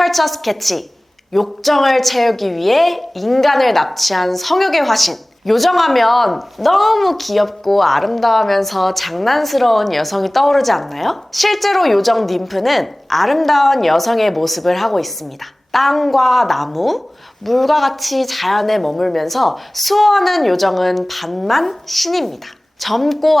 컬처 스케치 욕정을 채우기 위해 인간을 납치한 성욕의 화신 요정하면 너무 귀엽고 아름다우면서 장난스러운 여성이 떠오르지 않나요? 실제로 요정 님프는 아름다운 여성의 모습을 하고 있습니다. 땅과 나무, 물과 같이 자연에 머물면서 수호하는 요정은 반만 신입니다. 젊고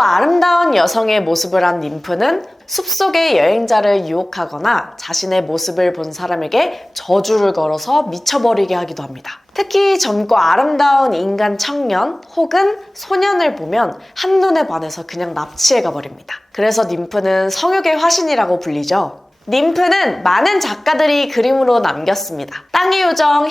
아름다운 여성의 모습을 한 님프는 숲속의 여행자를 유혹하거나 자신의 모습을 본 사람에게 저주를 걸어서 미쳐버리게 하기도 합니다. 특히 젊고 아름다운 인간 청년 혹은 소년을 보면 한눈에 반해서 그냥 납치해 가버립니다. 그래서 림프는 성욕의 화신이라고 불리죠. 림프는 많은 작가들이 그림으로 남겼습니다. 땅의 요정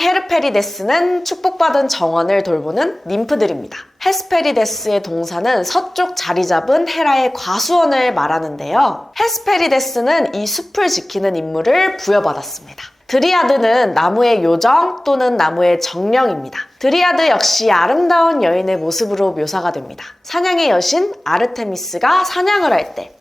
헤르페리데스는 축복받은 정원을 돌보는 림프들입니다. 헤스페리데스의 동사는 서쪽 자리 잡은 헤라의 과수원을 말하는데요. 헤스페리데스는 이 숲을 지키는 임무를 부여받았습니다. 드리아드는 나무의 요정 또는 나무의 정령입니다. 드리아드 역시 아름다운 여인의 모습으로 묘사가 됩니다. 사냥의 여신 아르테미스가 사냥을 할 때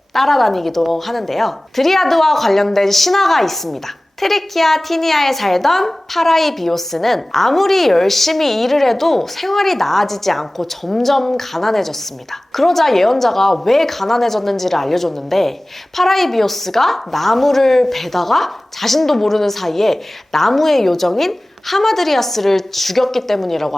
따라다니기도 하는데요. 드리아드와 관련된 신화가 있습니다. 트리키아 티니아에 살던 파라이비오스는 아무리 열심히 일을 해도 생활이 나아지지 않고 점점 가난해졌습니다. 그러자 예언자가 왜 가난해졌는지를 알려줬는데 파라이비오스가 나무를 베다가 자신도 모르는 사이에 나무의 요정인 하마드리아스를 죽였기 때문이라고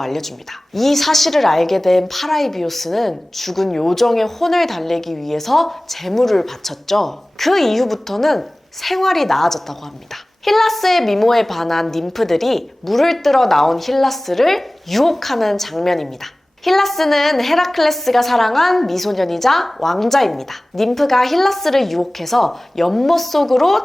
알려줍니다. 이 사실을 알게 된 파라이비오스는 죽은 요정의 혼을 달래기 위해서 재물을 바쳤죠. 그 이후부터는 생활이 나아졌다고 합니다. 힐라스의 미모에 반한 님프들이 물을 뜨러 나온 힐라스를 유혹하는 장면입니다. 힐라스는 헤라클레스가 사랑한 미소년이자 왕자입니다. 님프가 힐라스를 유혹해서 연못 속으로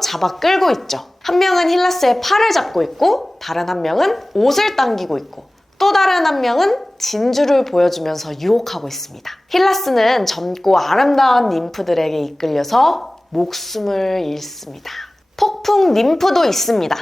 잡아 끌고 있죠. 한 명은 힐라스의 팔을 잡고 있고 다른 한 명은 옷을 당기고 있고 또 다른 한 명은 진주를 보여주면서 유혹하고 있습니다. 힐라스는 젊고 아름다운 님프들에게 이끌려서 목숨을 잃습니다. 폭풍 림프도 있습니다.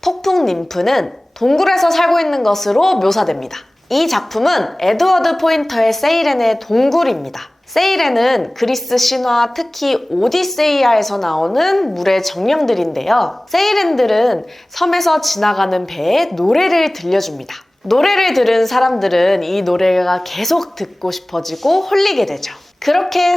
폭풍 림프는 동굴에서 살고 있는 것으로 묘사됩니다. 이 작품은 에드워드 포인터의 세이렌의 동굴입니다. 세이렌은 그리스 신화 특히 오디세이아에서 나오는 물의 정령들인데요. 세이렌들은 섬에서 지나가는 배에 노래를 들려줍니다. 노래를 들은 사람들은 이 노래가 계속 듣고 싶어지고 홀리게 되죠. 그렇게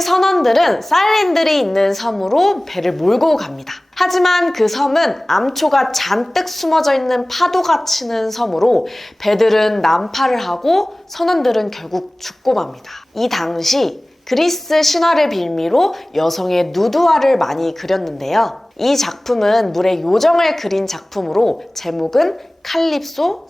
선원들은 사일렌들이 있는 섬으로 배를 몰고 갑니다. 하지만 그 섬은 암초가 잔뜩 숨어져 있는 파도가 치는 섬으로 배들은 난파를 하고 선원들은 결국 죽고 맙니다. 이 당시 그리스 신화를 빌미로 여성의 누드화를 많이 그렸는데요. 이 작품은 물의 요정을 그린 작품으로 제목은 칼립소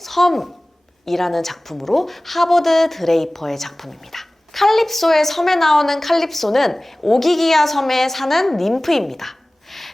섬이라는 작품으로 하버드 드레이퍼의 작품입니다. 칼립소의 섬에 나오는 칼립소는 오기기아 섬에 사는 림프입니다.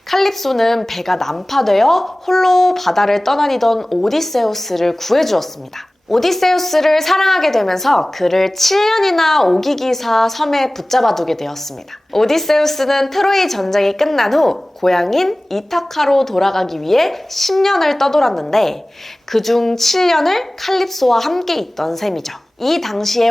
칼립소는 배가 난파되어 홀로 바다를 떠다니던 오디세우스를 구해주었습니다. 오디세우스를 사랑하게 되면서 그를 7년이나 오기기사 섬에 붙잡아 두게 되었습니다. 오디세우스는 트로이 전쟁이 끝난 후 고향인 이타카로 돌아가기 위해 10년을 떠돌았는데 그중 7년을 칼립소와 함께 있던 셈이죠. 이 당시에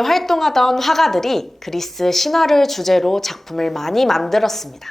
활동하던 화가들이 그리스 신화를 주제로 작품을 많이 만들었습니다.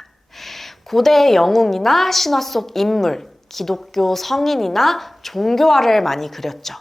고대 영웅이나 신화 속 인물, 기독교 성인이나 종교화를 많이 그렸죠.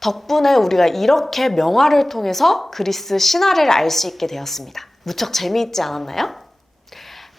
덕분에 우리가 이렇게 명화를 통해서 그리스 신화를 알 수 있게 되었습니다. 무척 재미있지 않았나요?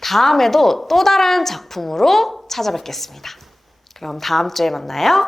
다음에도 또 다른 작품으로 찾아뵙겠습니다. 그럼 다음 주에 만나요.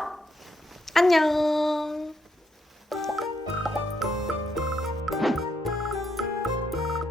안녕!